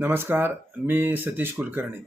नमस्कार मी सतीश कुलकर्णी.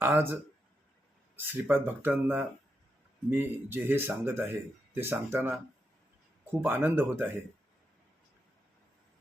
आज श्रीपाद भक्तांना मी जे हे सांगत आहे ते सांगताना खूप आनंद होत आहे.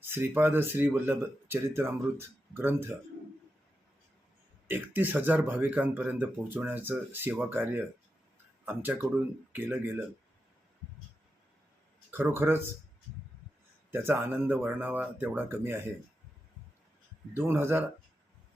श्रीपाद श्री वल्लभ चरित्रामृत ग्रंथ एकतीस हजार भाविकांपर्यंत पोहोचवण्याचं सेवाकार्य आमच्याकडून केलं गेलं. खरोखरच त्याचा आनंद वर्णावा तेवढा कमी आहे. दोन हजार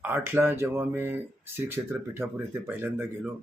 आठला जेव्हा मी श्री क्षेत्र पिठापूर येथे पहिल्यांदा गेलो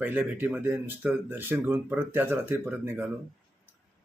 पहिल्या भेटीमध्ये नुसतं दर्शन घेऊन परत त्याच रात्री परत निघालो.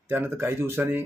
त्यानंतर काही दिवसांनी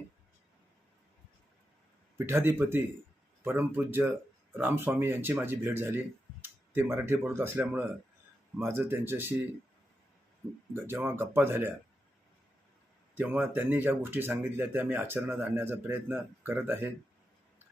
पीठाधिपती परमपूज्य रामस्वामी यांची माझी भेट झाली. ते मराठी बोलत असल्यामुळं माझं त्यांच्याशी ग- जेव्हा गप्पा झाल्या तेव्हा त्यांनी ज्या गोष्टी सांगितल्या त्या मी आचरणात आणण्याचा प्रयत्न करत आहे.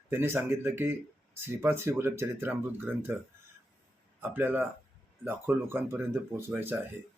त्यांनी सांगितलं की श्रीपाद श्री वल्लभ चरित्रामृत ग्रंथ आपल्याला लाखो लोकांपर्यंत पोचवायचा आहे.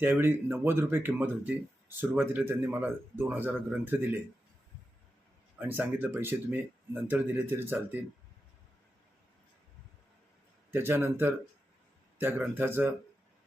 त्यावेळी नव्वद रुपये किंमत होती. सुरुवातीला त्यांनी मला दोन हजार ग्रंथ दिले. आणि सांगितलं पैसे तुम्ही नंतर दिले तरी चालतील. त्याच्यानंतर त्या ग्रंथाचं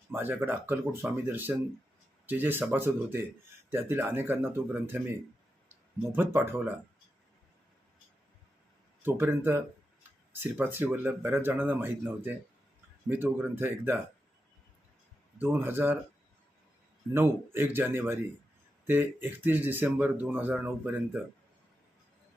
माझ्याकडे अक्कलकोट स्वामी दर्शनचे जे सभासद होते त्यातील अनेकांना तो ग्रंथ मी मोफत पाठवला. तोपर्यंत श्रीपाद श्रीवल्लभ बऱ्याच जणांना माहीत नव्हते. मी तो ग्रंथ एकदा दोन हजार नऊ एक जानेवारी ते एकतीस डिसेंबर दोन हजार नऊपर्यंत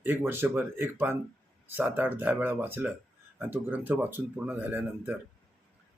एक वर्षभर एक पान सात आठ दहा वेळा वाचलं आणि तो ग्रंथ वाचून पूर्ण झाल्यानंतर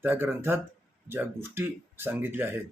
त्या ग्रंथात ज्या गोष्टी सांगितल्या आहेत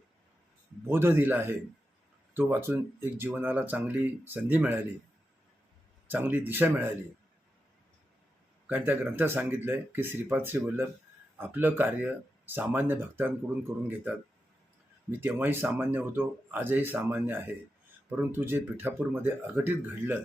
बोध दिला आहे तो वाचून एक जीवनाला चांगली संधी मिळाली. चांगली दिशा मिळाली. कारण त्या ग्रंथात सांगितलं आहे की श्रीपाद श्री वल्लभ आपलं कार्य सामान्य भक्तांकडून करून घेतात. मी तेव्हाही सामान्य होतो आजही सामान्य आहे. परंतु जे पिठापूरमध्ये अघटित घडलं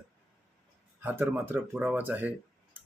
हा तर मात्र पुरावाच आहे.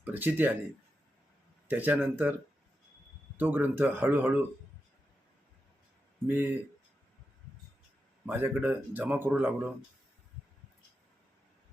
प्रचिती आली. त्याच्यानंतर तो ग्रंथ हळूहळू मी माझ्याकडं जमा करू लागलो.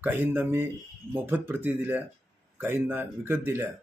काहींना मी मोफत प्रती दिल्या काहींना विकत दिल्या.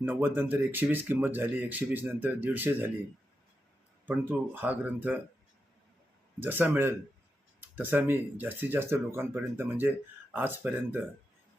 नव्वद नंतर एकशे वीस किंमत झाली एकशे वीस नंतर दीडशे झाली. परंतु हा ग्रंथ जसा मिळेल तसा मी जास्तीत जास्त लोकांपर्यंत म्हणजे आजपर्यंत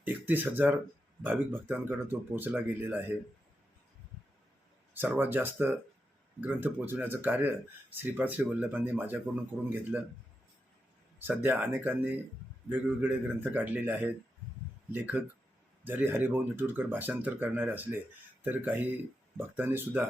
एकतीस हजार भाविक भक्तांकडे तो पोचला गेलेला आहे. सर्वात जास्त ग्रंथ पोचवण्याचं कार्य श्रीपाद श्री वल्लभांनी माझ्याकडून करून घेतलं. सध्या अनेकांनी वेगवेगळे ग्रंथ काढलेले आहेत. लेखक जरी हरिभाऊ निटूरकर भाषांतर करणारे असले तर काही भक्तांनी सुद्धा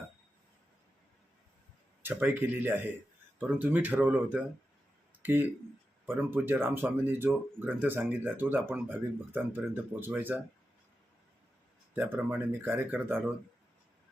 छपाई केलेली आहे. परंतु मी ठरवलं होतं की परमपूज्य रामस्वामींनी जो ग्रंथ सांगितला तोच आपण भाविक भक्तांपर्यंत पोचवायचा त्याप्रमाणे मी कार्य करत आलो.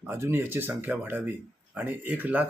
अजूनही याची संख्या वाढावी. आणि एक लाख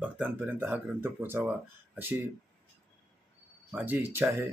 भक्तांपर्यंत हा ग्रंथ पोचावा अशी माझी इच्छा आहे.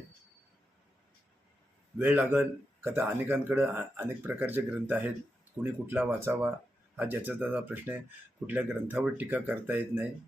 वेळ लागल का तर अनेकांकडं अनेक प्रकारचे ग्रंथ आहेत. कुणी कुठला वाचावा हा ज्याचा त्याचा प्रश्न आहे. कुठल्या ग्रंथावर टीका करता येत नाही.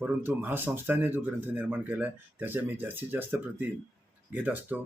परंतु महासंस्थाने जो ग्रंथ निर्माण केला आहे त्याच्या मी जास्तीत जास्त प्रती घेत असतो.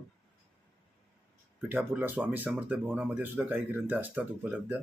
पिठापूरला स्वामी समर्थ भवनामध्ये सुद्धा काही ग्रंथ असतात उपलब्ध.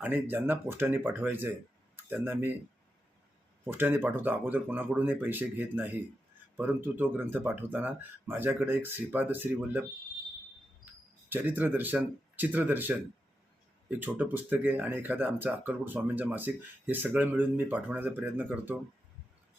आणि ज्यांना पोस्टाने पाठवायचं आहे त्यांना मी पोस्टाने पाठवतो. अगोदर कोणाकडूनही पैसे घेत नाही. परंतु तो ग्रंथ पाठवताना माझ्याकडे एक श्रीपाद श्रीवल्लभ चरित्रदर्शन चित्रदर्शन एक छोटं पुस्तक आहे आणि एखादा आमचा अक्कलकोट स्वामींचा मासिक हे सगळं मिळून मी पाठवण्याचा प्रयत्न करतो.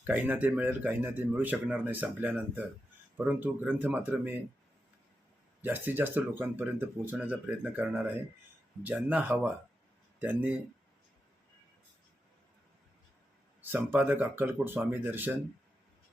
काही ना ते मिळेल काही ना ते मिळू शकणार नाही संपल्यानंतर. परंतु ग्रंथ मात्र मी जास्तीत जास्त लोकांपर्यंत पोहोचवण्याचा प्रयत्न करणार आहे. ज्यांना हवा त्यांनी संपादक अक्कलकोट स्वामी दर्शन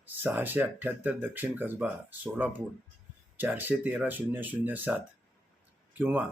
सहाशे अठ्ठ्याहत्तर दक्षिण कसबा सोलापूर चारशे तेरा शून्य शून्य सात किंवा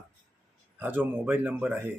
हा जो मोबाईल नंबर आहे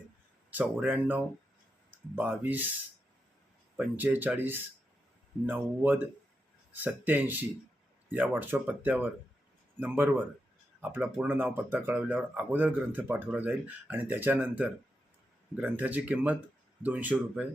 चौऱ्याण्णव बावीस पंचेचाळीस नव्वद सत्याऐंशी या व्हॉट्सअप पत्त्यावर नंबरवर आपला पूर्ण नाव पत्ता कळवल्यावर अगोदर ग्रंथ पाठवला जाईल आणि त्याच्यानंतर ग्रंथाची किंमत दोनशे रुपये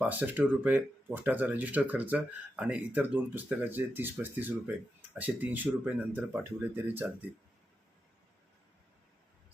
पासष्ट रुपये पोस्टाचा रजिस्टर खर्च आणि इतर दोन पुस्तकाचे तीस पस्तीस रुपये असे तीनशे रुपये नंतर पाठवले तरी चालतील.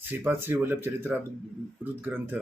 श्रीपाद श्री वल्लभ चरित्रामृत ग्रंथ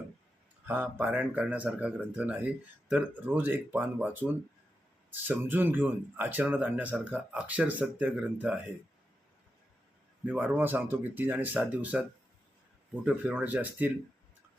हा पारायण करण्यासारखा ग्रंथ नाही तर रोज एक पान वाचून समजून घेऊन आचरणात आणण्यासारखा अक्षर सत्य ग्रंथ आहे. मी वारंवार सांगतो की तीन आणि सात दिवसात बोटं फिरवण्याचे असतील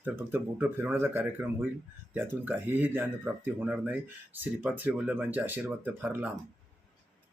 तर फक्त बोटं फिरवण्याचा कार्यक्रम होईल. त्यातून काहीही ज्ञानप्राप्ती होणार नाही. श्रीपाद श्री वल्लभांचे आशीर्वाद तर फार लांब.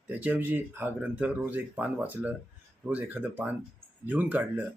त्याच्याऐवजी हा ग्रंथ रोज एक पान वाचलं रोज एखादं पान लिहून काढलं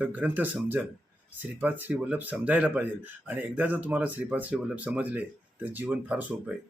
तर ग्रंथ समजेल. श्रीपाद श्री वल्लभ समजायला पाहिजे. आणि एकदा जर तुम्हाला श्रीपाद श्री वल्लभ समजले तर जीवन फार सोपं आहे.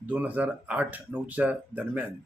दोन हजार आठ नऊच्या दरम्यान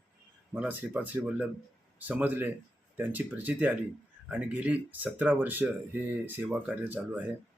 मला श्रीपाद श्री वल्लभ समजले त्यांची प्रचिती आली आणि गेली सतरा वर्ष हे सेवा कार्य चालू आहे.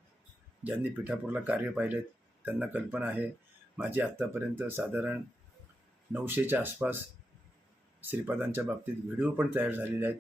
ज्यांनी पिठापूरला कार्य पाहिले त्यांना कल्पना आहे. माझी आत्तापर्यंत साधारण नऊशेच्या आसपास श्रीपादांच्या बाबतीत व्हिडिओ पण तयार झालेले आहेत.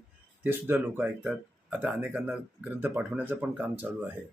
ते सुद्धा लोक ऐकतात. आता अनेकांना ग्रंथ पाठवण्याचं पण काम चालू आहे.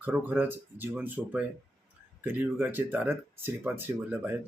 खरोखरच जीवन सोपं आहे. कलियुगाचे तारक श्रीपाद श्री वल्लभ आहेत.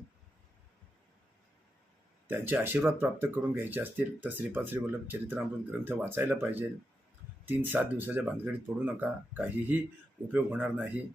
त्यांचे आशीर्वाद प्राप्त करून घ्यायचे असतील तर श्रीपाद श्री वल्लभ चरित्रामृत ग्रंथ वाचायला पाहिजे. तीन सात दिवसाच्या भानगडीत पडू नका. काहीही उपयोग होणार नाही.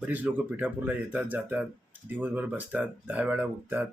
बरीच लोक पिठापूरला येतात जातात दिवसभर बसतात दहा वेळा उठतात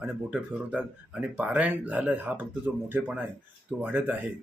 आणि बोटं फिरवतात आणि पारायण झालं हा फक्त जो मोठेपणा आहे तो वाढत आहे.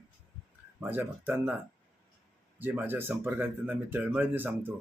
माझ्या भक्तांना जे माझ्या संपर्कात त्यांना मी तळमळीने सांगतो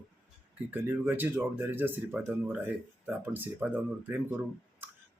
की कलियुगाची जबाबदारी जर श्रीपादांवर आहे तर आपण श्रीपादांवर प्रेम करू.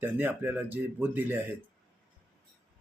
त्यांनी आपल्याला जे बोध दिले आहेत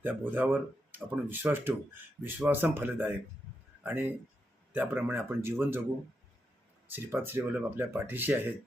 त्या बोधावर आपण विश्वास ठेवू. विश्वासम फलदायक. आणि त्याप्रमाणे आपण जीवन जगू. श्रीपाद श्रीवल्लभ आपल्या पाठीशी आहेत.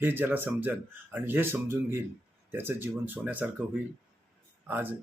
हे ज्याला समजेल आणि जे समजून घेईल त्याचं जीवन सोन्यासारखं होईल. आज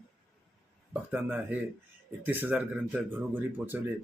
भक्तांना हे एकतीस हजार ग्रंथ घरोघरी पोचवले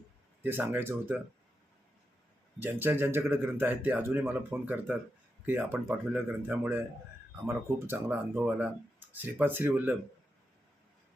ते सांगायचं होतं. ज्यांच्या ज्यांच्याकडे ग्रंथ आहेत ते अजूनही मला फोन करतात की आपण पाठवलेल्या ग्रंथामुळे आम्हाला खूप चांगला अनुभव आला. श्रीपाद श्री वल्लभ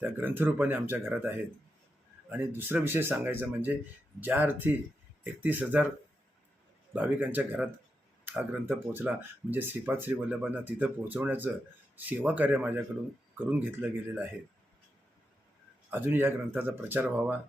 त्या ग्रंथरूपाने आमच्या घरात आहेत. आणि दुसरं विषय सांगायचं म्हणजे ज्या अर्थी एकतीस हजार भाविकांच्या घरात हा ग्रंथ पोचला म्हणजे श्रीपाद श्री वल्लभांना तिथं पोचवण्याचं सेवा कार्य माझ्याकडून करून घेतलं गेलेलं आहे. अजून या ग्रंथाचा प्रचार व्हावा.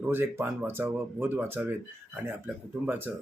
रोज एक पान वाचावं बोध वाचावेत आणि आपल्या कुटुंबाचं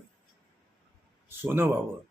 सोनं व्हावं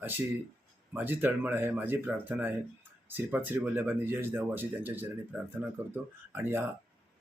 अशी माझी तळमळ आहे माझी प्रार्थना आहे. श्रीपाद श्री वल्लभांनी यश द्यावं अशी त्यांच्या चरणी प्रार्थना करतो आणि या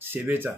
सेवेचा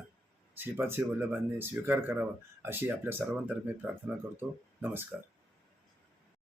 श्रीपाद श्री वल्लभांनी स्वीकार करावा अशी आपल्या सर्वांतर्फे प्रार्थना करतो. नमस्कार.